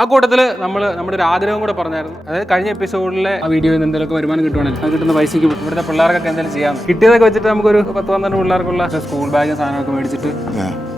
ആ കൂട്ടത്തിൽ നമ്മൾ നമ്മുടെ ഒരു ആഗ്രഹം കൂടെ പറഞ്ഞായിരുന്നു. അതായത് കഴിഞ്ഞ എപ്പിസോഡിലെ ആ വീഡിയോയിൽ നിന്ന് എന്തെങ്കിലും വരുമാനം കിട്ടുവാണെങ്കിൽ അത് കിട്ടുന്ന പൈസക്ക് ഇവിടുത്തെ പിള്ളേർക്കൊക്കെ എന്തെങ്കിലും ചെയ്യാം. കിട്ടിയതൊക്കെ വെച്ചിട്ട് നമുക്ക് നമുക്കൊരു പത്ത് പന്ത്രണ്ട് പിള്ളേർക്കുള്ള സ്കൂൾ ബാഗ് സാധനമൊക്കെ മേടിച്ചിട്ട്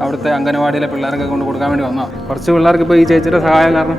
അവിടുത്തെ അംഗനവാടിയിലെ പിള്ളേർക്ക് കൊണ്ട് കൊടുക്കാൻ വേണ്ടി വന്നോ കുറച്ച് പിള്ളേർക്ക് ഇപ്പോൾ ഈ ചേച്ചിയുടെ സഹായം കാരണം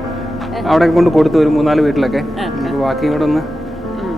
അവിടെ കൊണ്ട് കൊടുത്തു ഒരു മൂന്നാൽ വീട്ടിലൊക്കെ. നമുക്ക് ബാക്കി ഇവിടെ ഒന്ന്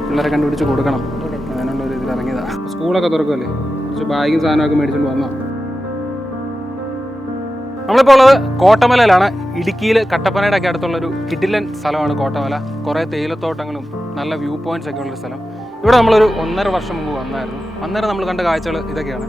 പിള്ളേരെ കണ്ടുപിടിച്ച് കൊടുക്കണം. അങ്ങനെയുള്ള ഒരു ഇതിൽ ഇറങ്ങിയതാണ് സ്കൂളൊക്കെ തുറക്കുമല്ലേ കുറച്ച് ബാഗും സാധനമൊക്കെ മേടിച്ചുകൊണ്ട് വന്നോ നമ്മളിപ്പോൾ ഉള്ളത് കോട്ടമലയിലാണ്. ഇടുക്കിയിൽ കട്ടപ്പനയുടെ ഒക്കെ അടുത്തുള്ളൊരു കിഡിലൻ സ്ഥലമാണ് കോട്ടമല. കുറേ തേയിലത്തോട്ടങ്ങളും നല്ല വ്യൂ പോയിന്റ്സ് ഒക്കെ ഉള്ളൊരു സ്ഥലം. ഇവിടെ നമ്മളൊരു ഒന്നര വർഷം മുമ്പ് വന്നായിരുന്നു. അന്നേരം നമ്മൾ കണ്ട കാഴ്ചകൾ ഇതൊക്കെയാണ്.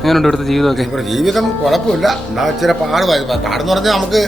എങ്ങനെയുണ്ട് ഇവിടുത്തെ ജീവിതമൊക്കെ? ജീവിതം കുഴപ്പമില്ല. എന്നാ ഇച്ചിരി പാട്. പാടെന്ന് പറഞ്ഞാൽ നമുക്ക്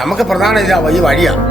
നമുക്ക് പ്രധാന ഈ വഴിയാണ്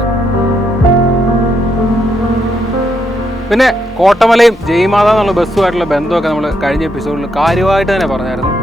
പിന്നെ കോട്ടമലയും ജയ്മാത എന്നുള്ള ബസ്സുമായിട്ടുള്ള ബന്ധമൊക്കെ നമ്മൾ കഴിഞ്ഞ എപ്പിസോഡിൽ കാര്യമായിട്ട് തന്നെ പറഞ്ഞായിരുന്നു.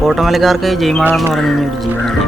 കോട്ടമലക്കാർക്ക് ജയ്മാള എന്ന് പറഞ്ഞു കഴിഞ്ഞാൽ ഒരു ജീവനാണ്.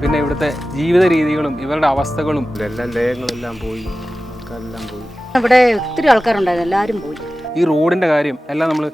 പിന്നെ ഇവിടുത്തെ ജീവിത രീതികളും ഇവരുടെ അവസ്ഥകളും. എല്ലാം ലയങ്ങളെല്ലാം പോയി ആൾക്കാരെല്ലാം പോയി. ഇവിടെ ഒത്തിരി ആൾക്കാരുണ്ടായിരുന്നു എല്ലാവരും പോയി. ഈ റോഡിന്റെ കാര്യം എല്ലാം നമ്മൾ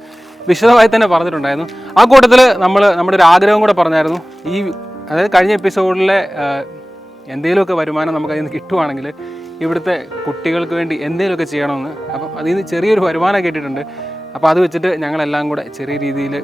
വിശദമായി തന്നെ പറഞ്ഞിട്ടുണ്ടായിരുന്നു. ആ കൂട്ടത്തിൽ നമ്മൾ നമ്മുടെ ഒരു ആഗ്രഹം കൂടെ പറഞ്ഞായിരുന്നു. ഈ അതായത് കഴിഞ്ഞ എപ്പിസോഡിലെ എന്തെങ്കിലുമൊക്കെ വരുമാനം നമുക്ക് അതിൽ നിന്ന് കിട്ടുവാണെങ്കിൽ ഇവിടുത്തെ കുട്ടികൾക്ക് വേണ്ടി എന്തെങ്കിലുമൊക്കെ ചെയ്യണമെന്ന്. അപ്പം അതിൽ നിന്ന് ചെറിയൊരു വരുമാനം കിട്ടിയിട്ടുണ്ട് അപ്പോൾ അത് വെച്ചിട്ട് ഞങ്ങളെല്ലാം കൂടെ ചെറിയ രീതിയിൽ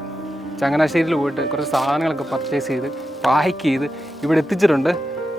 ചങ്ങനാശ്ശേരിയിൽ പോയിട്ട് കുറച്ച് സാധനങ്ങളൊക്കെ പർച്ചേസ് ചെയ്ത് പാക്ക് ചെയ്ത് ഇവിടെ എത്തിച്ചിട്ടുണ്ട്.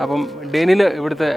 അപ്പം ഡെനിൽ ഇവിടുത്തെ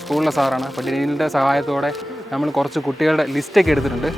സ്കൂളിലെ സാറാണ്. അപ്പോൾ ഡെനിലിന്റെ സഹായത്തോടെ നമ്മൾ കുറച്ച് കുട്ടികളുടെ ലിസ്റ്റൊക്കെ എടുത്തിട്ടുണ്ട്.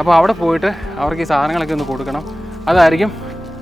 അപ്പോൾ അവിടെ പോയിട്ട് അവർക്ക് ഈ സാധനങ്ങളൊക്കെ ഒന്ന് കൊടുക്കണം. അതായിരിക്കും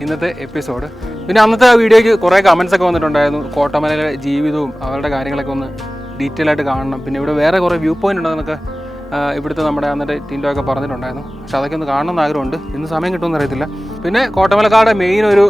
ഇന്നത്തെ എപ്പിസോഡ് പിന്നെ അന്നത്തെ വീഡിയോയ്ക്ക് കുറേ കമൻസ് ഒക്കെ വന്നിട്ടുണ്ടായിരുന്നു. കോട്ടമലയിലെ ജീവിതവും അവരുടെ കാര്യങ്ങളൊക്കെ ഒന്ന് ഡീറ്റെയിൽ ആയിട്ട് കാണണം. പിന്നെ ഇവിടെ വേറെ കുറേ വ്യൂ പോയിന്റ് ഉണ്ടെന്നൊക്കെ ഇവിടുത്തെ നമ്മുടെ അന്നത്തെ ടിൻഡോ ഒക്കെ പറഞ്ഞിട്ടുണ്ടായിരുന്നു. പക്ഷെ അതൊക്കെ ഒന്ന് കാണണം എന്ന് ആഗ്രഹമുണ്ട്. ഇന്ന് സമയം കിട്ടുമെന്ന് അറിയത്തില്ല. പിന്നെ കോട്ടമലക്കാരുടെ മെയിൻ ഒരു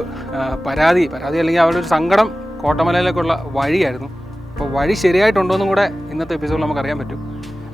പരാതി. പരാതി അല്ലെങ്കിൽ അവരുടെ ഒരു സങ്കടം കോട്ടമലയിലേക്കുള്ള വഴിയായിരുന്നു. അപ്പോൾ വഴി ശരിയായിട്ടുണ്ടോയെന്നും കൂടെ ഇന്നത്തെ എപ്പിസോഡിൽ നമുക്ക് അറിയാൻ പറ്റും.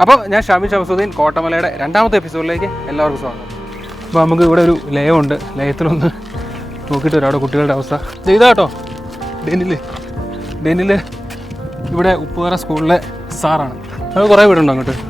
അപ്പോൾ ഞാൻ ഷാമി ഷംസുദ്ദീൻ കോട്ടമലയുടെ രണ്ടാമത്തെ എപ്പിസോഡിലേക്ക് എല്ലാവർക്കും സ്വാഗതം. അപ്പോൾ നമുക്ക് ഇവിടെ ഒരു ലയമുണ്ട് ലയത്തിലൊന്ന് നോക്കിയിട്ട് വരാം. അവിടെ കുട്ടികളുടെ അവസ്ഥ. ദേ ഡെന്നിൽ ഡെനിൽ ഇവിടെ ഉപ്പുകാര സ്കൂളിലെ സാറാണ്. അത് കുറേ വീടുണ്ടോ അങ്ങോട്ട്?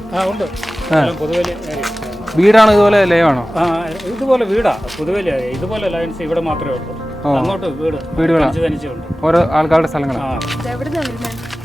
വീടാണ് ഇതുപോലെ ലയമാണോ ആ ഇതുപോലെ വീടാ പൊതുവേലി ഇതുപോലെ ലൈൻസ് ഇവിടെ മാത്രമേ ഉള്ളൂ. അങ്ങോട്ട് വീട് വീടുകളാണ് ഓരോ ആൾക്കാരുടെ സ്ഥലങ്ങളാണ്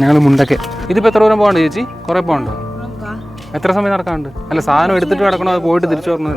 ഞങ്ങൾ മുണ്ടക്കെ. ഇതിപ്പോ എത്ര ദൂരം പോകണ്ട ചേച്ചി? കുറെ പോകണ്ടോ എത്ര സമയം നടക്കാനുണ്ട്? അല്ല സാധനം എടുത്തിട്ട് കിടക്കണോ അത് പോയിട്ട് തിരിച്ചു വരണോ?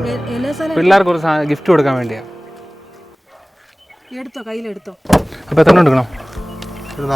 പിള്ളേർക്ക് ഒരു ഗിഫ്റ്റ് കൊടുക്കാൻ വേണ്ടിയാ. എടുത്തോ കയ്യിലെടുത്തോ. അപ്പൊ എത്ര എടുക്കണം? ഒരു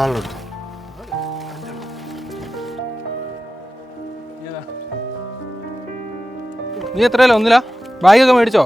നീ എത്രയല്ല ഒന്നില്ല ബാഗൊക്കെ മേടിച്ചോ?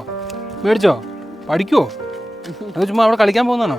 മേടിച്ചോ? പഠിക്കുവോ? അത് ചുമ്മാ അവിടെ കളിക്കാൻ പോകുന്നതാണോ?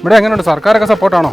ഇവിടെ എങ്ങനെയുണ്ട്? സർക്കാരൊക്കെ സപ്പോർട്ടാണോ?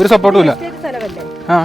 ഒരു സപ്പോർട്ടും ഇല്ല. ആ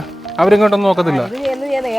അവരിങ്ങോട്ടൊന്നും നോക്കത്തില്ല.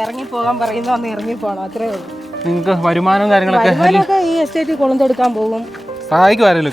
ഇറങ്ങി പോകാൻ പറയുന്ന ഇറങ്ങി പോകണം അത്രേ ഉള്ളൂ. നിങ്ങൾക്ക് വരുമാനവും കാര്യങ്ങളൊക്കെ ഈ കൊളുന്തെടുക്കാൻ പോകും. സഹായിക്കും? ആരെങ്കിലും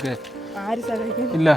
ഇല്ല.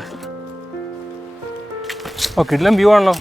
ഓ കിടിലം വ്യൂ ആണല്ലോ.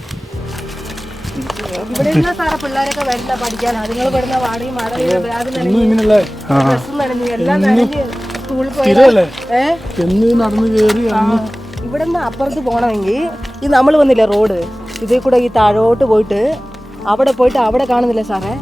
ഇവിടെ ഇരുന്ന സാറേ പിള്ളേരൊക്കെ വരില്ല പഠിക്കാൻ. അതുങ്ങൾ പെടുന്ന വാടകയും വാടകയും ബാഗ് നനഞ്ഞ് ഡ്രസ്സും നനഞ്ഞു. എല്ലാം നനഞ്ഞ് സ്കൂളിൽ പോയി ഏ? നടന്നു കയറി ഇവിടെ നിന്ന് അപ്പുറത്ത് പോകണമെങ്കിൽ ഈ നമ്മൾ വന്നില്ലേ റോഡ്? ഇതിൽ കൂടെ ഈ താഴോട്ട് പോയിട്ട് അവിടെ പോയിട്ട് അവിടെ കാണുന്നില്ല സാറേ?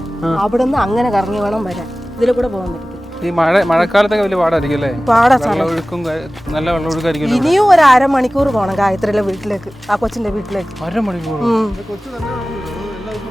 അവിടെ നിന്ന് അങ്ങനെ കറങ്ങി വേണം വരാൻ. ഇതിലെ കൂടെ പോകാൻ പറ്റും. ഈ മഴ മഴക്കാലത്തൊക്കെ വലിയ പാടായിരിക്കും അല്ലേ? പാടാ സാറേ. വെള്ളമൊഴുക്കും കാ- നല്ല വെള്ളമൊഴുക്കായിരിക്കും ഇനിയും ഒരു അരമണിക്കൂർ പോകണം ഗായത്രിയിലെ വീട്ടിലേക്ക് ആ കൊച്ചിന്റെ വീട്ടിലേക്ക്. അരമണിക്കൂർ.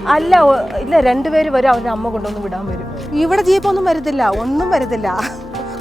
അല്ല ഇല്ല രണ്ടുപേര് വരും അവരുടെ അമ്മ കൊണ്ടൊന്ന് വിടാൻ വരും. ഇവിടെ ജീപ്പൊന്നും വരത്തില്ല ഒന്നും വരത്തില്ല.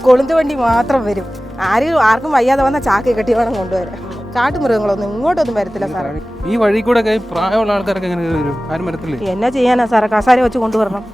കൊളുന്ത് വണ്ടി മാത്രം വരും. ആരും ആർക്കും വയ്യാതെ വന്ന ചാക്കി കെട്ടി വേണം കൊണ്ടുവരാൻ. കാട്ടുമൃഗങ്ങളൊന്നും ഇങ്ങോട്ടൊന്നും വരത്തില്ല സാറേ. ഈ വഴി കൂടെ പ്രായമുള്ള ആൾക്കാരൊക്കെ എങ്ങനെ വരും? ആരും വരത്തില്ല? എന്നാ ചെയ്യാനാ സാറേ? കസാര വെച്ച് കൊണ്ടുവരണം.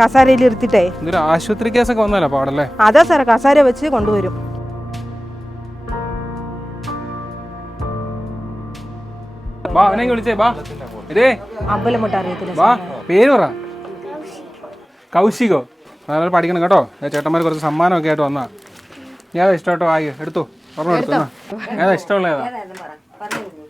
കസാരയിൽ ഇരുത്തിട്ടേ. ഇതൊരു ആശുപത്രി കേസൊക്കെ വന്നാലോ പാടല്ലേ? അതാ സാർ കസാര വെച്ച് കൊണ്ടുവരും. ബാ അവനെ വിളിച്ചേ ബാ. ഇതേ. അമ്പലം വിട്ട് അറിയത്തില്ല വാ പേര് പറ. കൗശികോ. നല്ല പഠിക്കണം കേട്ടോ. ചേട്ടന്മാർ കുറച്ച് സമ്മാനമൊക്കെ ആയിട്ട് വന്നാ. ഏതാ ഇഷ്ടമായിട്ടോ? ആയി എടുത്തു. പറഞ്ഞു എടുത്തു എന്നാ. ഏതാ ഇഷ്ടമുള്ള ഏതാ?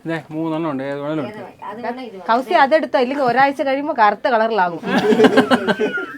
ഇതേ മൂന്നെണ്ണം ഉണ്ട്. ഏത് വേണേലും എടുത്തു. കൗസി അതെടുത്തോ. ഇല്ലെങ്കിൽ ഒരാഴ്ച കഴിയുമ്പോ കറുത്ത കളറിലാകും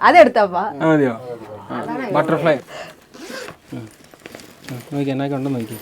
അതെടുത്തപ്പാ. മതിയോ? ബട്ടർഫ്ലൈ. നോക്കി എന്നൊക്കെ ഉണ്ടെന്ന് നോക്കി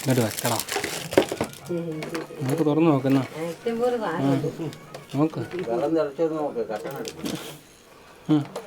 എന്നിട്ട് വെക്കടാ. നമുക്ക് തുറന്ന് നോക്കുന്ന. നോക്ക്.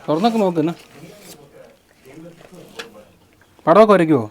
തുറന്നൊക്കെ നോക്കുന്ന പടമൊക്കെ വരയ്ക്കുവോ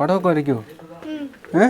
പടമൊക്കെ വരയ്ക്കുവോ ഏ?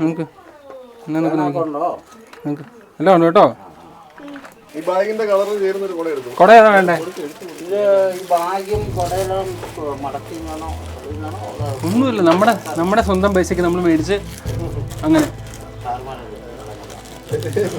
നമുക്ക് എന്നാ നോക്ക് നോക്ക്. നോക്ക്. എല്ലാം ഉണ്ട് കേട്ടോ? ഈ ബാഗിന്റെ കളർ ചേരുന്ന ഒരു കുട എടുക്കും കുട ഏതാ വേണ്ടേ? ഒന്നുമില്ല നമ്മുടെ നമ്മുടെ സ്വന്തം പൈസക്ക് നമ്മൾ മേടിച്ച് അങ്ങനെ.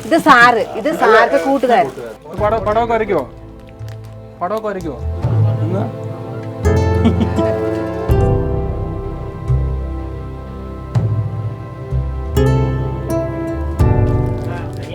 ഇത് സാറ് ഇത് സാറിന്റെ കൂട്ടുകാരൻ. പടം പടമൊക്കെ വരയ്ക്കുമോ പടമൊക്കെ വരയ്ക്കുമോ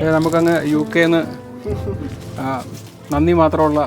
നമുക്കങ്ങ് യു കെന്ന് നന്ദി മാത്രമുള്ള.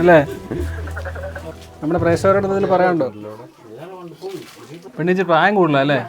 അല്ലേ? നമ്മുടെ പ്രേക്ഷകരുടെ ഇതിൽ പറയാനുണ്ടോ? പെണ്ണിച്ച് പ്രായം കൂടുതലല്ലേ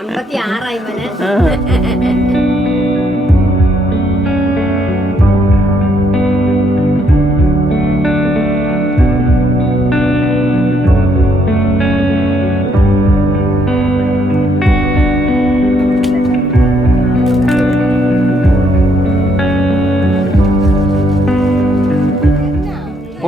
അമ്പത്തി ആറായി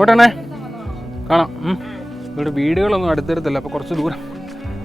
പോട്ടെണ്ണേ. കാണാം. ഇവിടെ വീടുകളൊന്നും അടുത്തരത്തില്ല അപ്പോൾ കുറച്ച് ദൂരം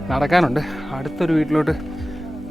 നടക്കാനുണ്ട്. അടുത്തൊരു വീട്ടിലോട്ട്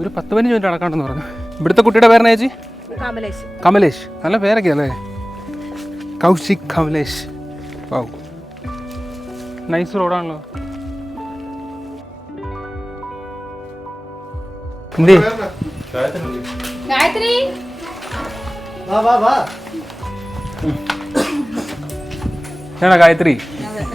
ഒരു പത്ത് പതിനഞ്ച് മിനിറ്റ് നടക്കാണ്ടെന്ന് പറഞ്ഞു. ഇവിടുത്തെ കുട്ടിയുടെ പേരെന്നാ ചേച്ചി? കമലേഷ്. കമലേഷ്. നല്ല പേരൊക്കെ അല്ലേ കൗശിക് കമലേഷ്. ഓ നൈസ് റോഡാണല്ലോ എന്തേ? ഗായത്രി. വാ ഗായത്രി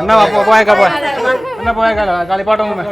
എന്നാ വാ, പോ- പോയേക്കാം പോയ. എന്നാ പോയേക്കാലോ കളിപ്പാട്ടം പോയേക്കാ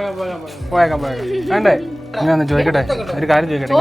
പോയേക്കാ പോയേക്കാം. വേണ്ടേ? ഒന്ന് ചോദിക്കട്ടെ? ഒരു കാര്യം ചോദിക്കട്ടെ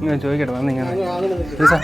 ഇങ്ങനെ ചോദിക്കട്ടെ വന്ന് ഇങ്ങനെ. ലീസ,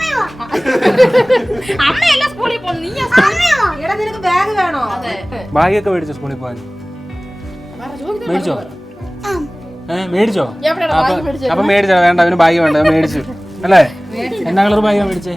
എടാ നിനക്ക് ബാഗ് വേണോ? ബാഗൊക്കെ മേടിച്ചോ സ്കൂളിൽ പോകാൻ മേടിച്ചോ? ഏഹ് മേടിച്ചോ? അപ്പൊ അപ്പൊ മേടിച്ചോ വേണ്ട അവന് ബാഗ് വേണ്ട മേടിച്ചു. അല്ലേ? എന്നാ കളർ ബാഗാ മേടിച്ചേ?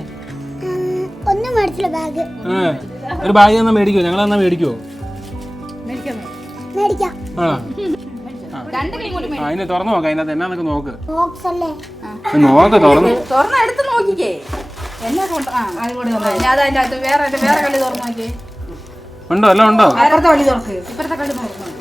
ഒന്നും മേടിച്ചില്ല ബാഗ് ഒരു ബാഗ് എന്നാ മേടിക്കോ. ഞങ്ങൾ എന്നാ മേടിക്കോ അതിനെ തുറന്നു നോക്കാം അതിനകത്ത് എന്നാന്നൊക്കെ നോക്ക്. നോക്ക് തുറന്നു. തുറന്ന് എടുത്ത് നോക്കിക്കേ. എന്നാ കൊണ്ട് ആ ഞാൻ അതിന്റെ അകത്ത് വേറെ വേറെ കളി തുറന്നു നോക്കിയേ. ഉണ്ടോ? അല്ല ഉണ്ടോ? ഇപ്പുറത്തെ കള്ളി തുറക്ക്. ഇപ്പുറത്തെ കള്ളി തുറന്നു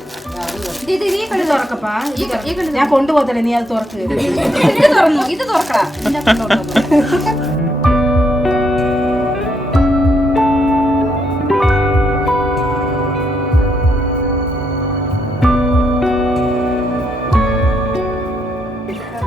ഞാൻ കൊണ്ടുപോകത്തില്ല? നീ അത് തുറക്ക്. ഇത് തുറന്നു. ഇത്.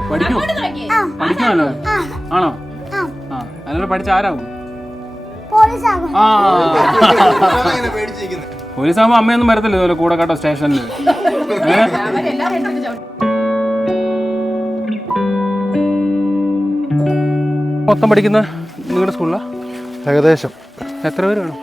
പഠിക്കോ. പഠിക്കുമല്ലോ. ആണോ? ആ. അതിനോട് പഠിച്ച ആരാകും പോലീസ് ആകും ആ പോലീസ് ആകുമ്പോ അമ്മയൊന്നും വരത്തില്ല ഇതുപോലെ കൂടെ കേട്ടോ സ്റ്റേഷനിൽ മൊത്തം പഠിക്കുന്ന നിങ്ങളുടെ സ്കൂളിലാ? ഏകദേശം. എത്ര പേര് വേണം?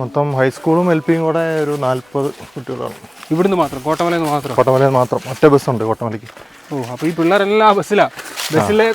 മൊത്തം ഹൈസ്കൂളും എൽ പിയും കൂടെ ഒരു നാൽപ്പത് കുട്ടികളാണ്. ഇവിടുന്ന് മാത്രം കോട്ടമലയിൽ നിന്ന് മാത്രം? കോട്ടമലയിൽ മാത്രം. ഒറ്റ ബസ്സുണ്ട് കോട്ടമലയ്ക്ക്. ഓ അപ്പോൾ ഈ പിള്ളേരെല്ലാം ബസ്സിലാ ബസ്സിലെ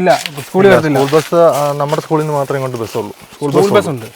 ഇല്ല സ്കൂളിൽ വരത്തില്ല? സ്കൂൾ ബസ് നമ്മുടെ സ്കൂളിൽ നിന്ന് മാത്രമേ ഇങ്ങോട്ട് ബസ്സുള്ളൂ സ്കൂൾ സ്കൂൾ ബസ് ബസ് ഉണ്ട്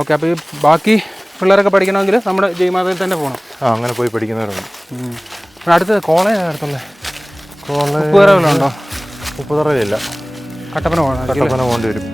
ഓക്കെ അപ്പോൾ ഈ ബാക്കി പിള്ളേരൊക്കെ പഠിക്കണമെങ്കിൽ നമ്മുടെ ജയ്മാതയിൽ തന്നെ പോകണം. ആ അങ്ങനെ പോയി പഠിക്കുന്നവരുണ്ട്. പിന്നെ അടുത്ത് കോളേജ് അടുത്തുള്ളത് കോളേജ് ഉണ്ടോ? ഉപ്പുതറയിലില്ല കട്ടപ്പന പോകണം കട്ടപ്പന പോകേണ്ടി വരും.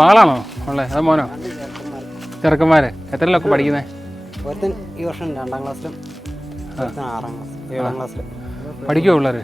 മകളാണോ? ഉള്ളത് അത് മോനോ? ചെറുക്കന്മാര്. എത്രയിലൊക്കെ പഠിക്കുന്നേ? ഒരുത്തൻ ഈ വർഷം രണ്ടാം ക്ലാസ്സിലും ആറാം ക്ലാസ് ഏഴാം ക്ലാസ്സിലും. പഠിക്കുമോ പിള്ളേർ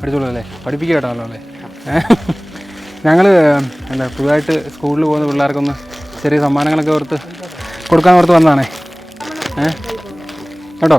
പഠിച്ചോളൂ അല്ലേ? പഠിപ്പിക്കുക കേട്ടോ അല്ലേ? ഞങ്ങൾ അല്ല പുതുതായിട്ട് സ്കൂളിൽ പോകുന്ന പിള്ളേർക്കൊന്ന് ചെറിയ സമ്മാനങ്ങളൊക്കെ ഓർത്ത് കൊടുക്കാൻ ഓർത്ത് വന്നതാണേ. ഏ? കേട്ടോ?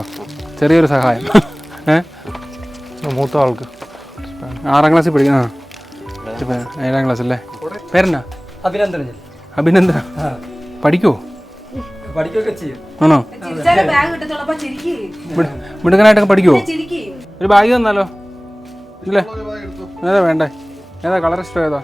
ചെറിയൊരു സഹായം. ഏ? മൂത്ത ആൾക്ക്. ആറാം ക്ലാസ്സിൽ പഠിക്കുന്ന ആ ഇപ്പം ഏഴാം ക്ലാസ് അല്ലേ പേരെന്നാ അഭിനന്ദന. അഭിനന്ദന പഠിക്കുമോ ആണോ? മിടുക്കനായിട്ടൊക്കെ പഠിക്കുമോ ഒരു ബാഗ് തന്നാലോ? ഇല്ലേ? വേണ്ടേ. ഏതാ കളർ ഇഷ്ടം ഏതാ?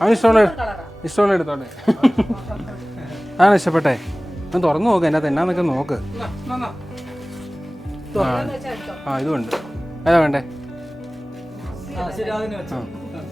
അവൻ ഇഷ്ടമുള്ള ഇഷ്ടമുള്ള എടുത്തോട്ടെ. ആ ഇഷ്ടപ്പെട്ടെ. ഒന്ന് തുറന്നു നോക്ക് എന്നാ എന്നാന്നൊക്കെ നോക്ക്. ആ. ഇതുണ്ട്. ഏതാ വേണ്ടേ? ആ.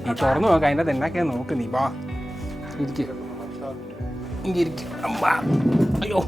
നീ തുറന്നു നോക്ക് അതിന്റെ എന്നൊക്കെയാ നോക്ക് നീ വാ. അയ്യോ.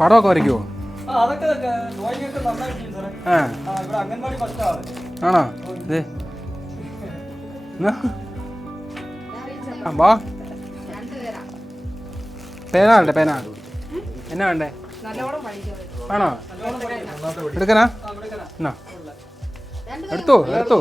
പടമൊക്കെ വരയ്ക്കുമോ ആണോ. ഡ്രോയിങ് വാ. പേന വേണ്ടേ പേന? എന്നാ വേണ്ടേ? ആണോ എടുക്കനാ എന്നാ. എടുത്തു എടുത്തു.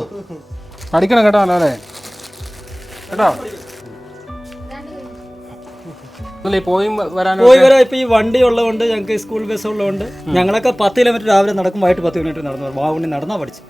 പഠിക്കണം കേട്ടോ അല്ലേ കേട്ടോ പോയി വരാൻ ഇപ്പൊ ഈ വണ്ടി ഉള്ളതുകൊണ്ട് ഞങ്ങൾക്ക് സ്കൂൾ ബസ് ഉള്ളതുകൊണ്ട് ഞങ്ങളൊക്കെ പത്ത് കിലോമീറ്റർ രാവിലെ നടക്കും വൈകിട്ട് പത്ത് കിലോമീറ്റർ നടന്നു. വാഗുണ്ടി നടന്നാ പഠിച്ചു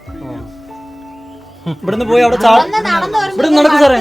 ഇവിടുന്ന് പോയി അവിടെ ഇവിടെ നടക്കും സാറേ.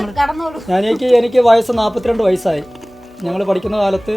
ഞാൻ എനിക്ക് എനിക്ക് വയസ്സ് നാൽപ്പത്തിരണ്ട് വയസ്സായി. ഞങ്ങൾ പഠിക്കുന്ന കാലത്ത്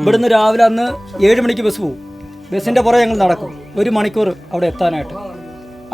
ഇവിടുന്ന് രാവിലെ അന്ന് ഏഴ് മണിക്ക് ബസ് പോകും ബസ്സിന്റെ പുറകെ ഞങ്ങൾ നടക്കും. ഒരു മണിക്കൂർ അവിടെ എത്താനായിട്ട്.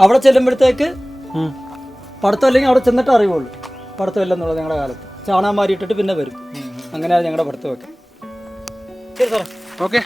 അവിടെ ചെല്ലുമ്പോഴത്തേക്ക് പഠിത്തം അല്ലെങ്കിൽ അവിടെ ചെന്നിട്ട് അറിയുള്ളൂ. പഠിത്തം ഇല്ലെന്നുള്ളത് ഞങ്ങളുടെ കാലത്ത്. ചാണാമാരി ഇട്ടിട്ട് പിന്നെ വരും. അങ്ങനെയാണ് ഞങ്ങളുടെ പഠിത്തമൊക്കെ ശരി സാറേ. ഓക്കെ.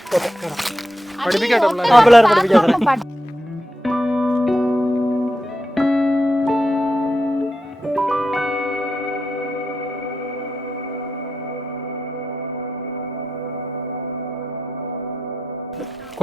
പഠിപ്പിക്കട്ടോ പിള്ളേരെ. ആ പിള്ളേരെ പഠിപ്പിക്കാം സാറേ.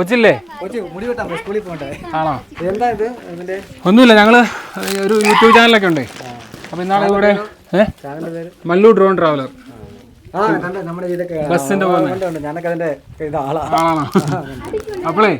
കൊച്ചില്ലേ? മുടി വെട്ടാൻ സ്കൂളിൽ പോകണ്ടേ? ആണോ? എന്താ ഇത്? ഇതിന്റെ ഒന്നുമില്ല ഞങ്ങൾ ഒരു യൂട്യൂബ് ചാനലൊക്കെ ഉണ്ട്. അപ്പൊ ഇന്നാളെ ഇവിടെ മല്ലു ഡ്രോൺ ട്രാവലർ ബസ്സിന്റെ ആളാണോ? അപ്പോളേ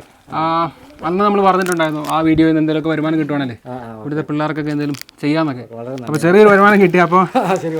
അന്ന് നമ്മൾ പറഞ്ഞിട്ടുണ്ടായിരുന്നു ആ വീഡിയോയിൽ നിന്ന് എന്തെങ്കിലുമൊക്കെ വരുമാനം കിട്ടുവാണല്ലേ ഇവിടുത്തെ പിള്ളേർക്കൊക്കെ എന്തെങ്കിലും ചെയ്യാന്നൊക്കെ. അപ്പൊ ചെറിയൊരു വരുമാനം കിട്ടി അപ്പോൾ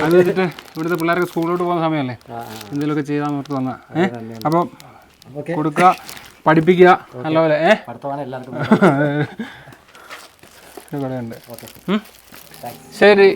അത് വെച്ചിട്ട് ഇവിടുത്തെ പിള്ളേർക്ക് സ്കൂളിലോട്ട് പോകുന്ന സമയമല്ലേ? എന്തെങ്കിലുമൊക്കെ ചെയ്യാന്ന് ഓർത്ത് വന്ന ഏഹ് അപ്പോൾ കൊടുക്കുക. പഠിപ്പിക്കുക. നല്ലപോലെ. ഏഹ് ഇവിടെ ഉണ്ട്? ശരി.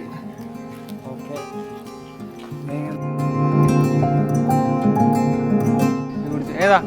ഏതാ?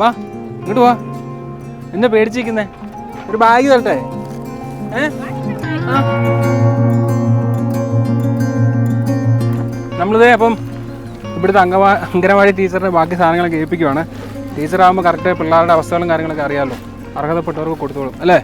വാ ഇങ്ങോട്ട് വാ. എന്താ പേടിച്ചിരിക്കുന്നേ? ഒരു ബാഗ് തരട്ടെ. നമ്മളിതേ അപ്പം ഇവിടുത്തെ അംഗവാ അംഗനവാടി ടീച്ചറിന്റെ ബാക്കി സാധനങ്ങളൊക്കെ ഏൽപ്പിക്കുവാണ്. ടീച്ചറാകുമ്പോൾ കറക്റ്റ് പിള്ളേരുടെ അവസ്ഥകളും കാര്യങ്ങളൊക്കെ അറിയാമല്ലോ അർഹതപ്പെട്ടവർക്ക് കൊടുത്തോളും. അല്ലേ?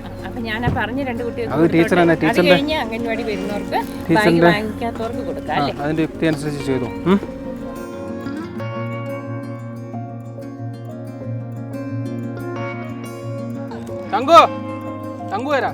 ഞാൻ പറഞ്ഞ രണ്ട് അത് ടീച്ചർ തന്നെ ടീച്ചറിന്റെ അംഗൻവാടി വരുന്നവർക്ക് ടീച്ചറിന്റെ അതിന്റെ യുക്തി അനുസരിച്ച് ചെയ്തു. തങ്കു തങ്കു വരാ.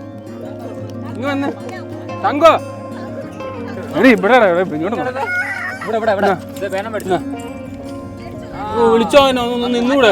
ഇങ്ങ് വന്ന്. തങ്കു. എടി ഇവിടെ ഇവിടെ ഇങ്ങോട്ട് ഇവിടെ ഇവിടെ ഇവിടെ. വിളിച്ചോ അതിനെ ഒന്ന് നിന്നൂടെ?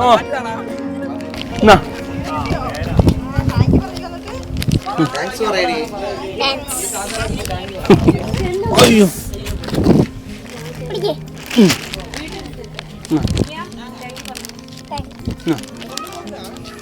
ആ. അയ്യോ.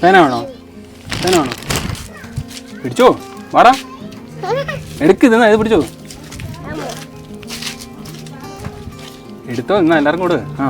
പേന വേണോ? പിടിച്ചോ? വാടാ. എടുക്ക് ഇതെന്നാ ഇത് പിടിച്ചോ? എടുത്തോ എന്നാ എല്ലാവർക്കും കൂടെ ആ.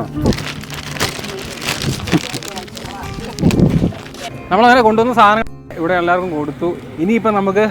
നമ്മളങ്ങനെ കൊണ്ടുവന്ന സാധനം ഇവിടെ എല്ലാവർക്കും കൊടുത്തു. ഇനിയിപ്പോൾ നമുക്ക്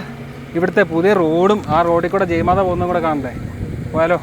ഇവിടുത്തെ പുതിയ റോഡും ആ റോഡിൽ കൂടെ ജയമാത പോകുന്നതും കൂടെ കാണണ്ടേ? പോയാലോ?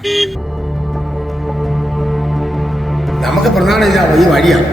നമുക്ക് പ്രധാന ഈ വഴിയാണ്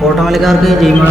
കോട്ടമലക്കാർക്ക് ജയ്മള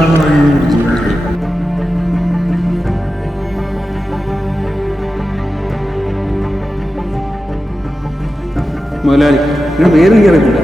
മുതലാളി. നിങ്ങളുടെ പേര് എനിക്ക് അറിയത്തില്ല.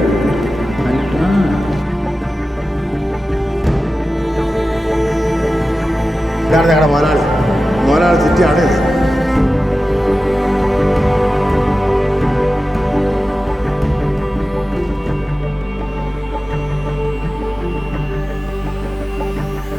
ആ. ഇതാണ് ഞങ്ങളുടെ മോലാളി മോലാളി സിറ്റിയാണ് ഇത്.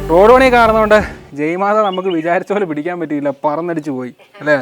റോഡ് പണി കാണുന്നതുകൊണ്ട് ജയ്മാത നമുക്ക് വിചാരിച്ച പോലെ പിടിക്കാൻ പറ്റിയില്ല. പറന്നടിച്ചു പോയി. അല്ലേ?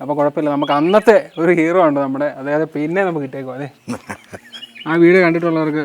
അപ്പോൾ കുഴപ്പമില്ല. നമുക്ക് അന്നത്തെ ഒരു ഹീറോ ഉണ്ട് നമ്മുടെ. അതായത് പിന്നെ നമുക്ക് കിട്ടിയേക്കോ അല്ലേ? ആ വീഡിയോ കണ്ടിട്ടുള്ളവർക്ക്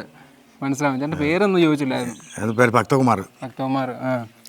മനസ്സിലാവും. എന്റെ പേരൊന്നും ചോദിച്ചില്ലായിരുന്നു. അത് പേര് ഭക്തകുമാർ. ഭക്തകുമാർ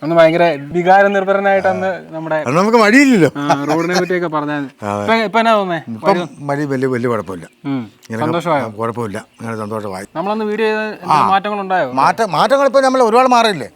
അന്ന് ഭയങ്കര വികാര നിർഭരനായിട്ട് അന്ന് നമ്മുടെ നമുക്ക് മടിയില്ലല്ലോ. റോഡിനെ പറ്റിയൊക്കെ പറഞ്ഞാൽ ഇപ്പൊ ഇപ്പൊ എന്നാ തോന്നുന്നത് ഇപ്പം വഴി വലിയ വലിയ കുഴപ്പമില്ല. ഉം. ഇങ്ങനെ സന്തോഷമായോ? കുഴപ്പമില്ല. അങ്ങനെ സന്തോഷമായി. നമ്മളന്ന് വീഡിയോ ചെയ്ത് എന്തെങ്കിലും മാറ്റങ്ങളുണ്ടായോ മാറ്റം മാറ്റങ്ങൾ ഇപ്പോൾ നമ്മൾ ഒരുപാട് മാറിയില്ലേ?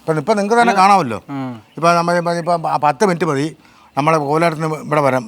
ഇപ്പൊ ഇപ്പൊ നിങ്ങൾക്ക് തന്നെ കാണാമല്ലോ. ഇപ്പൊ ഇപ്പം നമ്മൾ ഇപ്പൊ പത്ത് മിനിറ്റ് മതി. നമ്മളെ കോലാട്ടിന് ഇവിടെ വരാം.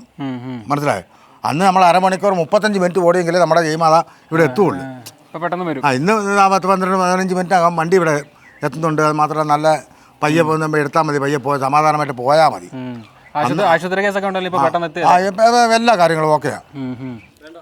മനസ്സിലായോ? അന്ന് നമ്മൾ അരമണിക്കൂർ മുപ്പത്തഞ്ച് മിനിറ്റ് ഓടിയെങ്കിലേ നമ്മുടെ ജയ്മാത ഇവിടെ എത്തുള്ളൂ. ഇപ്പൊ പെട്ടെന്ന് വരും. ആ ഇന്ന് പത്ത് പന്ത്രണ്ട് പതിനഞ്ച് മിനിറ്റ് ആകാം വണ്ടി ഇവിടെ എത്തുന്നുണ്ട്. അത് മാത്രമല്ല നല്ല പയ്യെ പോകുന്ന എടുത്താൽ മതി പയ്യെ പോയി സമാധാനമായിട്ട് പോയാൽ മതി. ആശുപത്രി കേസൊക്കെ ഉണ്ടല്ലോ ഇപ്പൊ പെട്ടെന്ന് എല്ലാ കാര്യങ്ങളും ഓക്കെയാണ്.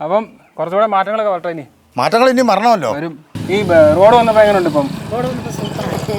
അപ്പം കുറച്ചുകൂടെ മാറ്റങ്ങളൊക്കെ വരട്ടെ ഇനി. മാറ്റങ്ങൾ ഇനി മരണമല്ലോ ഈ റോഡ് വന്നപ്പോ എങ്ങനെയുണ്ട് ഇപ്പം? വന്നപ്പോൾ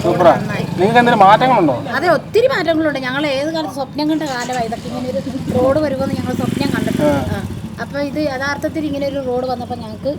സൂപ്പറാ. നിങ്ങൾക്ക് എന്തെങ്കിലും മാറ്റങ്ങളുണ്ടോ? അതെ ഒത്തിരി മാറ്റങ്ങളുണ്ട്. ഞങ്ങൾ ഏത് കാലത്ത് സ്വപ്നം കണ്ട കാലമായി ഇതൊക്കെ ഇങ്ങനെ ഒരു റോഡ് വരുമെന്ന് ഞങ്ങൾ സ്വപ്നം കണ്ടിട്ടുണ്ട്. അപ്പൊ ഇത് യഥാർത്ഥത്തിൽ ഇങ്ങനെ ഒരു റോഡ് വന്നപ്പോ ഞങ്ങൾക്ക്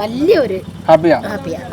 വലിയൊരു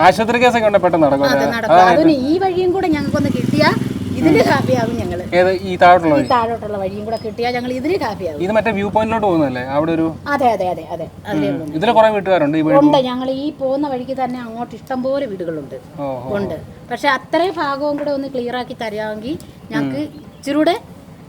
ആശുപത്രി കേസൊക്കെ പെട്ടെന്ന് നടക്കും. അത് ഈ വഴിയും കൂടെ ഞങ്ങൾക്കൊന്ന് കിട്ടിയാൽ ഇതിന് ഹാപ്പിയാകും ഞങ്ങൾ ഏത് ഈ താഴോട്ടുള്ള ഈ വഴി? താഴോട്ടുള്ള വഴിയും കൂടെ കിട്ടിയാൽ ഞങ്ങൾ ഇതിന് ഹാപ്പിയാകും ഇത് മറ്റേ വ്യൂ പോയിന്റിലോട്ട് പോകുന്നല്ലേ അവിടെ ഒരു അതെ അതെ അതെ അതെ. അതിലേ ഉള്ളൂ. ഇതിൽ കുറെ വീട്ടുകാരുണ്ട് ഈ വീട് ഉണ്ട്. ഞങ്ങൾ ഈ പോകുന്ന വഴിക്ക് തന്നെ അങ്ങോട്ട് ഇഷ്ടംപോലെ വീടുകളുണ്ട്. ഓ, ഉണ്ട്. പക്ഷെ അത്രയും ഭാഗവും കൂടെ ഒന്ന് ക്ലിയർ ആക്കി തരാമെങ്കിൽ ഞങ്ങൾക്ക് ഇച്ചിരൂടെ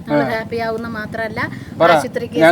നമ്മൾ ഹാപ്പി ആവുന്ന മാത്രമല്ല ആശുപത്രിക്ക്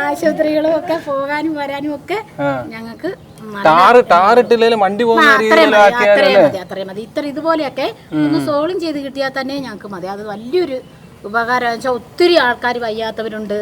ആശുപത്രികളും ഒക്കെ പോകാനും വരാനും ഒക്കെ ഞങ്ങൾക്ക് ടാറ് ടാറിട്ടില്ലേലും വണ്ടി പോകുന്ന അത്രയും മതി ഇത്ര ഇതുപോലെയൊക്കെ ഒന്ന് സോളും ചെയ്ത് കിട്ടിയാൽ തന്നെ ഞങ്ങൾക്ക് മതി. അത് വലിയൊരു ഉപകാരം വെച്ചാൽ ഒത്തിരി ആൾക്കാർ വയ്യാത്തവരുണ്ട്.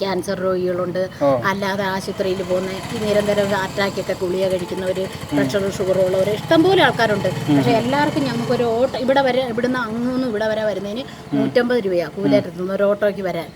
ക്യാൻസർ രോഗികളുണ്ട്. അല്ലാതെ ആശുപത്രിയിൽ പോകുന്ന ഈ നിരന്തരം അറ്റാക്കൊക്കെ ഗുളിക കഴിക്കുന്നവർ പ്രഷർ ഷുഗർ ഉള്ളവർ ഇഷ്ടംപോലെ ആൾക്കാരുണ്ട്. പക്ഷെ എല്ലാവർക്കും ഞങ്ങൾക്കൊരു ഓട്ടോ ഇവിടെ വരെ ഇവിടുന്ന് അങ്ങൊന്നും ഇവിടെ വരെ വരുന്നതിന് നൂറ്റമ്പത് രൂപയാണ് കൂലെത്തുന്ന ഒരു ഓട്ടോയ്ക്ക് വരാൻ.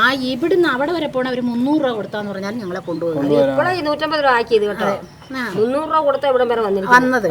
ആ. ഇവിടുന്ന് അവിടെ വരെ പോണ ഒരു മുന്നൂറ് രൂപ കൊടുത്താന്ന് പറഞ്ഞാൽ ഞങ്ങളെ കൊണ്ടുപോകും. ഇപ്പോഴാ ഈ നൂറ്റമ്പത് രൂപ ആക്കിയത് കേട്ടോ. മുന്നൂറ് രൂപ കൊടുത്ത ഇവിടം വരെ വന്നത്.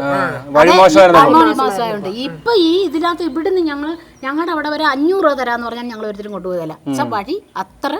ഇപ്പൊ ഈ ഇതിനകത്ത് ഇവിടുന്ന് ഞങ്ങൾ ഞങ്ങളുടെ അവിടെ വരെ അഞ്ഞൂറ് രൂപ തരാന്ന് പറഞ്ഞാൽ ഞങ്ങൾ ഒരിക്കലും കൊണ്ടുപോയതല്ല പക്ഷെ വഴി അത്ര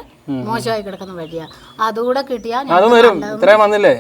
മോശമായി കിടക്കുന്ന വഴിയാ. അതുകൂടെ കിട്ടിയാൽ അതും വന്നില്ലേ?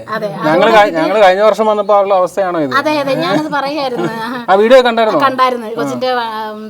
ഞങ്ങൾ ഞങ്ങൾ കഴിഞ്ഞ വർഷം വന്നപ്പോ അവസ്ഥയാണോ ഇത്? അതെ അതെ ഞാനത് പറയായിരുന്നു. ആ വീഡിയോ കണ്ടായിരുന്നു? കണ്ടായിരുന്നു. കൊച്ചിന്റെ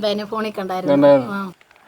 പിന്നെ ഫോണിൽ കണ്ടായിരുന്നു.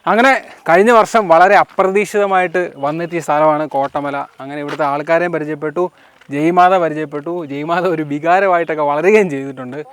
അങ്ങനെ കഴിഞ്ഞ വർഷം വളരെ അപ്രതീക്ഷിതമായിട്ട് വന്നെത്തിയ സ്ഥലമാണ് കോട്ടമല. അങ്ങനെ ഇവിടുത്തെ ആൾക്കാരെയും പരിചയപ്പെട്ടു. ജയ്മാത പരിചയപ്പെട്ടു. ജയ്മാത ഒരു വികാരമായിട്ടൊക്കെ വളരുകയും ചെയ്തിട്ടുണ്ട്.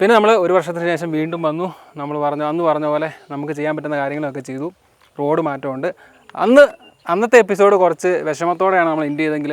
പിന്നെ നമ്മൾ ഒരു വർഷത്തിന് ശേഷം വീണ്ടും വന്നു. നമ്മൾ പറഞ്ഞ അന്ന് പറഞ്ഞ പോലെ നമുക്ക് ചെയ്യാൻ പറ്റുന്ന കാര്യങ്ങളൊക്കെ ചെയ്തു. റോഡ് മാറ്റമുണ്ട്. അന്ന് അന്നത്തെ എപ്പിസോഡ് കുറച്ച് വിഷമത്തോടെയാണ് നമ്മൾ എൻഡ് ചെയ്തെങ്കിൽ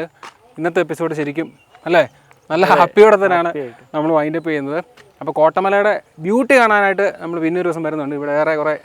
ഇന്നത്തെ എപ്പിസോഡ് ശരിക്കും അല്ലേ? നല്ല ഹാപ്പിയോടെ തന്നെയാണ് നമ്മൾ വൈൻഡപ്പ് ചെയ്യുന്നത്. അപ്പോൾ കോട്ടമലയുടെ ബ്യൂട്ടി കാണാനായിട്ട് നമ്മൾ പിന്നെ ഒരു ദിവസം വരുന്നുണ്ട്. ഇവിടെ വേറെ കുറേ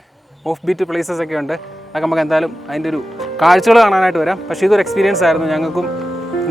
ഓഫ് ബീറ്റ് പ്ലേസസ് ഒക്കെ ഉണ്ട്. അതൊക്കെ നമുക്ക് എന്തായാലും അതിന്റെ ഒരു കാഴ്ചകൾ കാണാനായിട്ട് വരാം. പക്ഷേ ഇതൊരു എക്സ്പീരിയൻസ് ആയിരുന്നു ഞങ്ങൾക്കും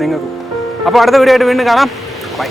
നിങ്ങൾക്കും. അപ്പോൾ അടുത്ത വീഡിയോ ആയിട്ട് വീണ്ടും കാണാം. ബൈ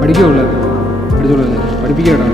പഠിക്കുള്ളൂ പഠിച്ചോളൂ പഠിപ്പിക്കട്ടോ